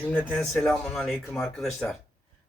Cümleten selamun aleyküm arkadaşlar.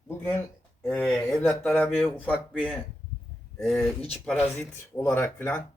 Bugün e, evlatlara bir ufak bir e, iç parazit olarak filan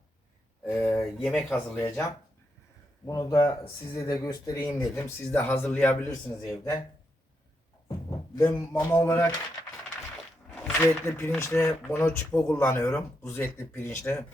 e, yemek hazırlayacağım. Bunu da size de göstereyim dedim. Siz de hazırlayabilirsiniz evde. Ben mama olarak kuzu etli pirinçle bonoçipo kullanıyorum. Kuzu etli pirinçle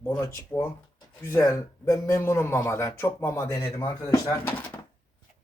bonoçipo. Güzel. Ben memnunum mamadan. Çok mama denedim arkadaşlar.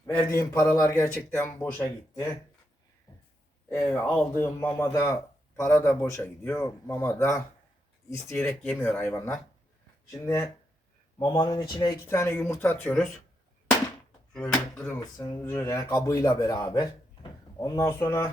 Verdiğim paralar gerçekten boşa gitti. Ee, aldığım mamada para da boşa gidiyor. Mama da isteyerek yemiyor hayvanlar. Şimdi mamanın içine iki tane yumurta atıyoruz. Şöyle kırılsın üzerine kabıyla beraber. Ondan sonra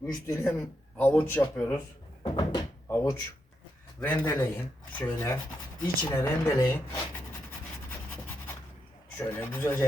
3 dilim havuç yapıyoruz. Havuç rendeleyin. Şöyle içine rendeleyin. Şöyle güzelce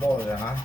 bolcana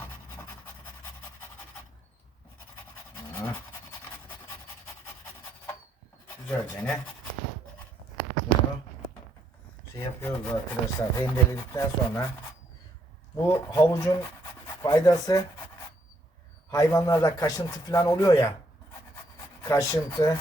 Ha. güzelce ne bunu şey yapıyoruz arkadaşlar rendeledikten sonra. Bu havucun faydası hayvanlarda kaşıntı falan oluyor ya. Kaşıntı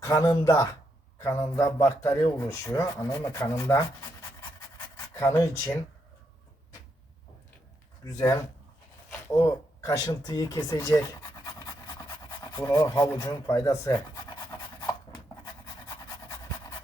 kanında kanında bakteri oluşuyor. Anladın mı? Kanında kanı için güzel o kaşıntıyı kesecek bunu havucun faydası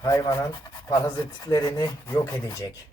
hayvanın parazitlerini yok edecek.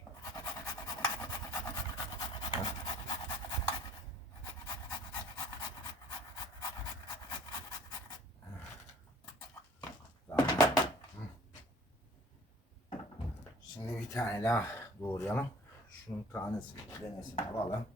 Şimdi bir tane daha doğrayalım. Şunun tanesi denesini alalım.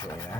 Şöyle.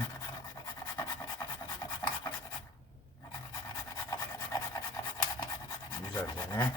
Güzel dene.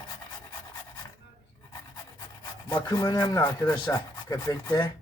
Bakım önemli arkadaşlar. Köpekte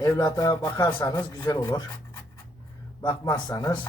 evlata bakarsanız güzel olur. Bakmazsanız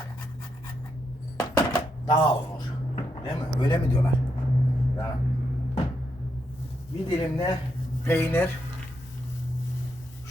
daha olur. Değil mi? Öyle mi diyorlar? Ya. Bir dilimle peynir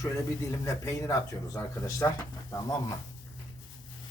şöyle bir dilimle peynir atıyoruz arkadaşlar. Tamam mı?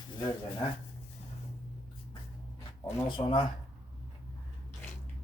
Güzelce Ondan sonra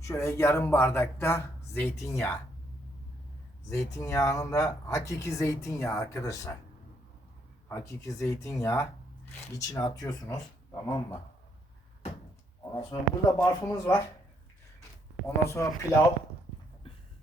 şöyle yarım bardakta zeytinyağı. Zeytinyağının da hakiki zeytinyağı arkadaşlar. Hakiki zeytinyağı içine atıyorsunuz. Tamam mı? Ondan sonra burada barfımız var. Ondan sonra pilav.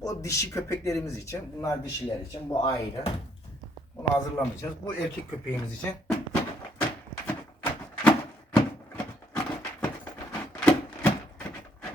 Bu dişi köpeklerimiz için. Bunlar dişiler için. Bu ayrı. Bunu hazırlamayacağız. Bu erkek köpeğimiz için.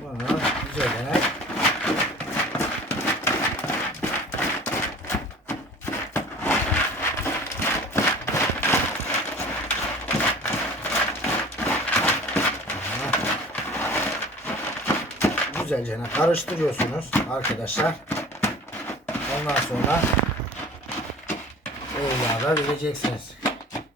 Bunu güzelce güzelce karıştırıyorsunuz arkadaşlar. Ondan sonra evlada vereceksiniz.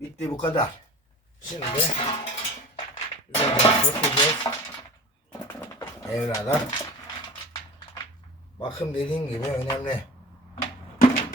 Bitti bu kadar. Şimdi dökeceğiz. Evlada. Bakım dediğim gibi önemli.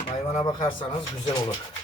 Hayvana bakarsanız güzel olur.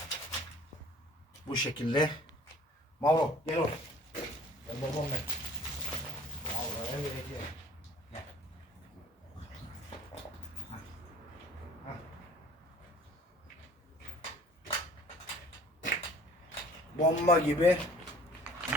Bu şekilde. Mavro gel oğlum. Gel babam ben. Mavro'ya vereceğim. Gel. Hah. Bomba gibi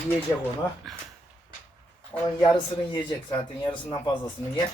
yiyecek onu. Onun yarısını yiyecek zaten. Yarısından fazlasını yer.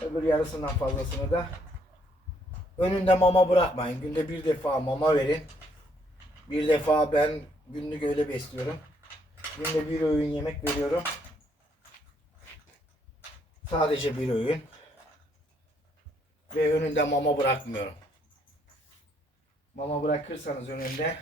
Öbür yarısından fazlasını da önünde mama bırakmayın. Günde bir defa mama verin. Bir defa ben günlük öyle besliyorum. Günde bir öğün yemek veriyorum. Sadece bir öğün. Ve önünde mama bırakmıyorum. Mama bırakırsanız önünde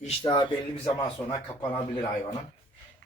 iştah belli bir zaman sonra kapanabilir hayvanın.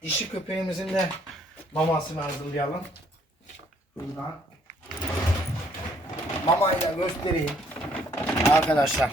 Dişi köpeğimizin de mamasını hazırlayalım. Şuradan mamayla göstereyim. Arkadaşlar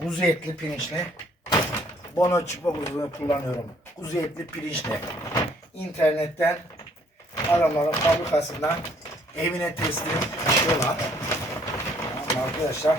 kuzu etli pirinçli Bono çipa kuzu kullanıyorum. Kuzu etli pirinçle. İnternetten adamların fabrikasından evine teslim ediyorlar. Tamam arkadaşlar.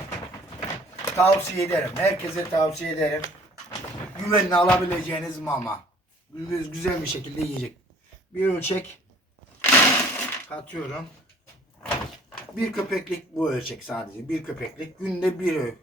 Tavsiye ederim. Herkese tavsiye ederim. Güvenle alabileceğiniz mama. Gü- Güzel bir şekilde yiyecek. Bir ölçek katıyorum. Bir köpeklik bu ölçek sadece. Bir köpeklik. Günde bir.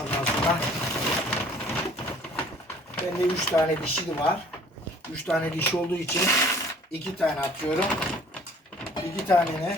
Ondan sonra bende üç tane dişi var. Üç tane dişi olduğu için iki tane atıyorum. İki taneni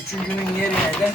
üçüncünün yerine de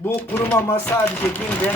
bu kuru mama sadece günde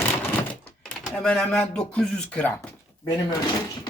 hemen hemen 900 gram. Benim ölçek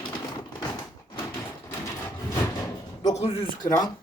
900 gram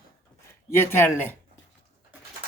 yeterli.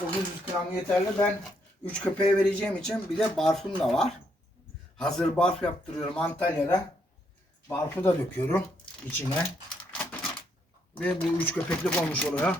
900 gram yeterli. Ben 3 köpeğe vereceğim için bir de barfım da var. Hazır barf yaptırıyorum Antalya'da. Barfı da döküyorum içine. Ve bu 3 köpeklik olmuş oluyor.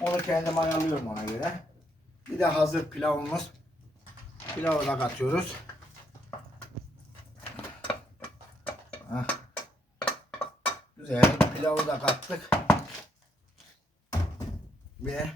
Onu kendim ayarlıyorum ona göre. Bir de hazır pilavımız. Pilavı da katıyoruz. Heh. Güzel. Pilavı da kattık. Ve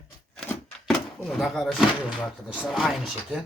bunu da karıştırıyoruz arkadaşlar. Aynı şekil.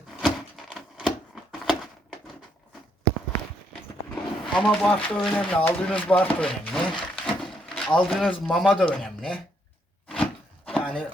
Ama barf da önemli. Aldığınız barf da önemli. Aldığınız mama da önemli. Yani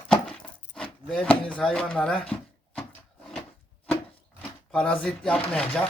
verdiğiniz hayvanlara parazit yapmayacak.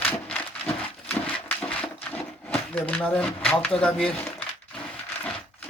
Ve bunların haftada bir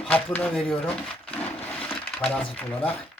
hapını veriyorum. Parazit olarak.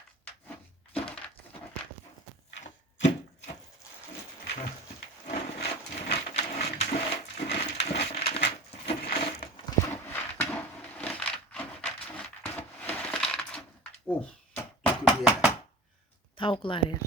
Tavuklar yer.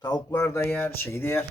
Tavuklar da yer, şey de yer.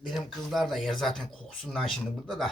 Benim kızlar da yer zaten kokusundan şimdi burada da.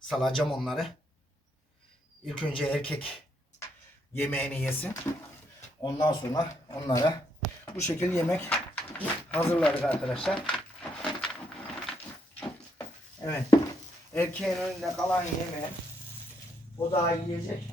Salacağım onları. İlk önce erkek yemeğini yesin. Ondan sonra onlara bu şekilde yemek hazırladık arkadaşlar. Evet. Erkeğin önünde kalan yemeği o daha yiyecek.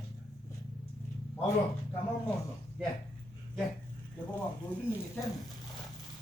Oğlum tamam mı oğlum? Gel. Gel. Gel babam doydun mu yeter mi?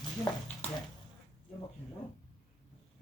Yiyecek mi? Gel. Gel bakayım oğlum.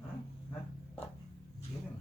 Ha? Ha? Yedi mi?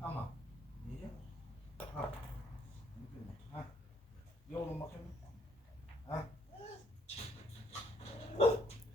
Tamam. Yiyecek. Mi? Ha. Ye oğlum bakayım. Ha?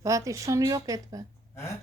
Fatih şunu yok etme. Ha?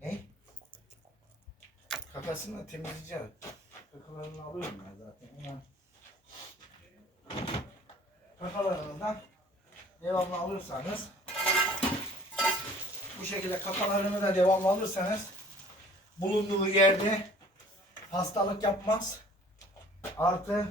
Ne? Kakasını da temizleyeceğiz. Kakalarını alıyorum ben zaten. Hemen. Kakalarından devamlı alırsanız bu şekilde kakalarını da devamlı alırsanız bulunduğu yerde hastalık yapmaz. Artı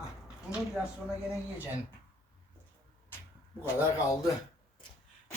Ah, bunu biraz sonra gene yiyeceksin. Bu kadar kaldı.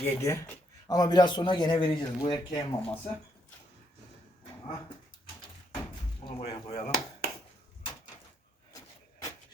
Yedi. Ama biraz sonra gene vereceğiz. Bu erkeğin maması. Ama bunu buraya koyalım.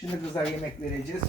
Şimdi kızlar yemek vereceğiz.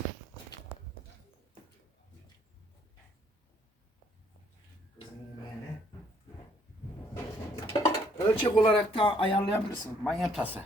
Ölçek olarak da ayarlayabilirsiniz. Banyo tası.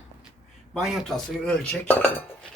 Banyo tası, ölçek.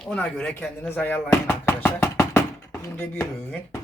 Ona göre kendiniz ayarlayın arkadaşlar. Günde bir öğün.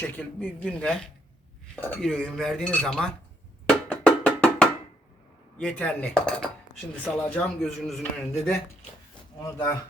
Şekil bir günde bir öğün verdiğiniz zaman yeterli. Şimdi salacağım gözünüzün önünde de onu da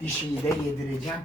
dişiyi yedireceğim.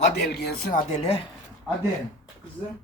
Adel gelsin Adel'e. Adel kızım.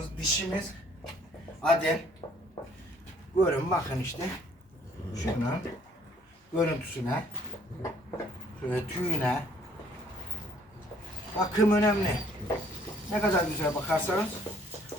Kızımız, dişimiz Adel. Görün bakın işte. Şunun görüntüsüne. şöyle tüyüne bakım önemli. Ne kadar güzel bakarsanız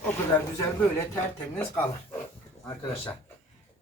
o kadar güzel böyle tertemiz kalır. Arkadaşlar.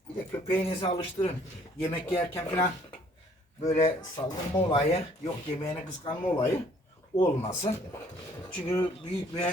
Bir de köpeğinizi alıştırın. Yemek yerken falan böyle saldırma olayı, yok yemeğine kıskanma olayı olmasın. Çünkü büyük bir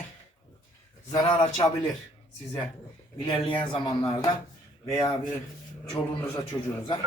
zarar açabilir size ilerleyen zamanlarda veya bir çoluğunuza çocuğunuza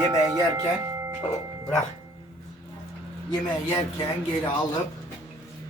yemeği yerken bırak yemeği yerken geri alıp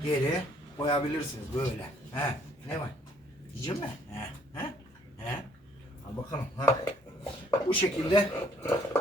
geri koyabilirsiniz böyle. He, ne var? Yiyecek mi? He, he, he. Al bakalım. Ha. Bu şekilde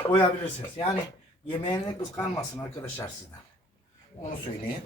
koyabilirsiniz. Yani yemeğini kıskanmasın arkadaşlar sizden. Onu söyleyeyim.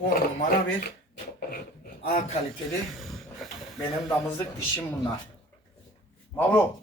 10 numara bir A kaliteli benim damızlık dişim bunlar. Mavro.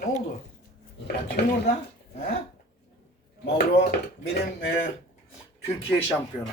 Ne oldu? Yatıyorsun orada. He? Mavro benim e, Türkiye şampiyonu.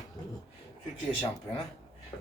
Türkiye şampiyonu.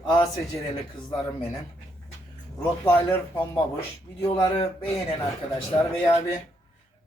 A secereli kızlarım benim. Rottweiler Pombabuş. Videoları beğenin arkadaşlar veya bir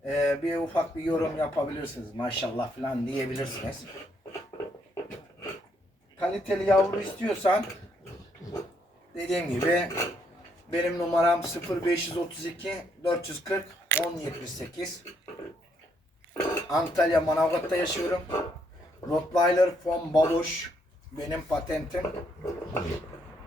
e, bir ufak bir yorum yapabilirsiniz. Maşallah falan diyebilirsiniz. Kaliteli yavru istiyorsan dediğim gibi benim numaram 0532 440 1078 Antalya Manavgat'ta yaşıyorum. Rottweiler von Babuş benim patentim.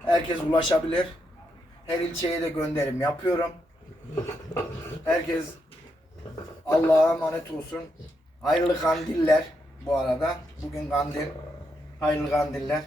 Herkes ulaşabilir. Her ilçeye de gönderim yapıyorum. Herkes Allah'a emanet olsun. Hayırlı kandiller bu arada. Bugün kandil. Hayırlı kandiller.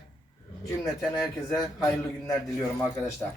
Cümleten herkese hayırlı günler diliyorum arkadaşlar.